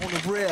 On the real,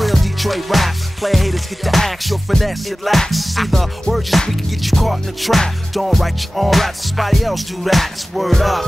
real Detroit rap. Player haters get the axe, your finesse it lacks. See the words you speak can get you caught in the trap. Don't write your own raps, somebody else do that. It's word up.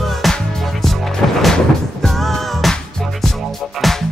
What it's all about. What it's all about.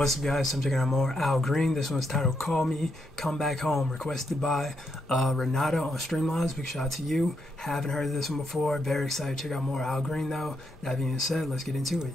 What's up, guys? I'm checking out more Al Green. This one's titled "Call Me, Come Back Home," requested by uh, Renata on Streamlabs. Big shout out to you. Haven't heard of this one before. Very excited to check out more Al Green though. That being said, let's get into it.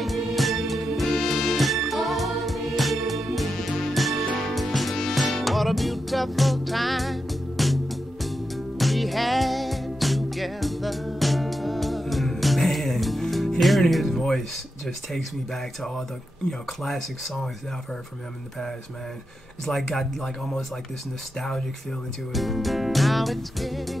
Hearing his voice just takes me back to all the you know classic songs that I've heard from him in the past. Man, it's like got like almost like this nostalgic feeling to it.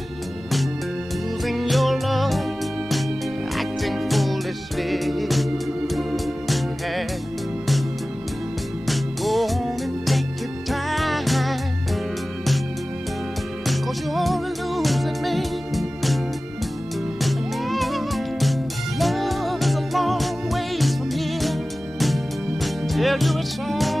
Tell you it's all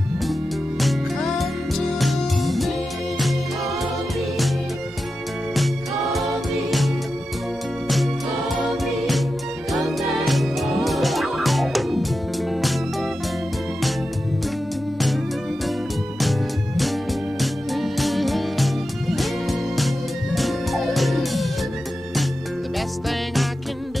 best thing I can do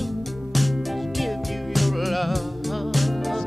is give you your love,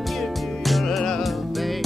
give you your love, babe.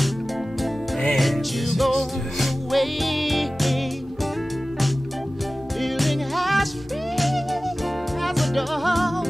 Man, You go just away, feeling as free as a dove.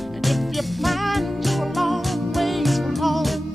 And if you find you're a long ways from home,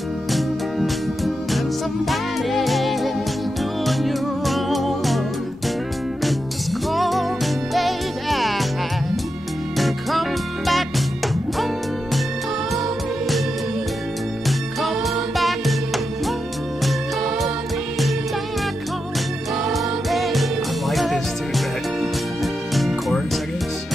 and somebody's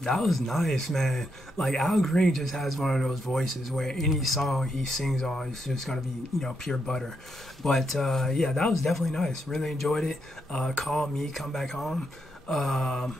That was nice, man. Like Al Green just has one of those voices where any song he sings on is just gonna be, you know, pure butter. But uh, yeah, that was definitely nice. Really enjoyed it. Uh, Call me, come back home. Um,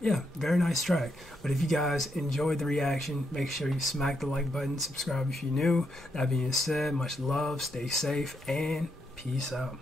yeah, very nice track. But if you guys enjoyed the reaction, make sure you smack the like button, subscribe if you're new. That being said, much love, stay safe, and peace out.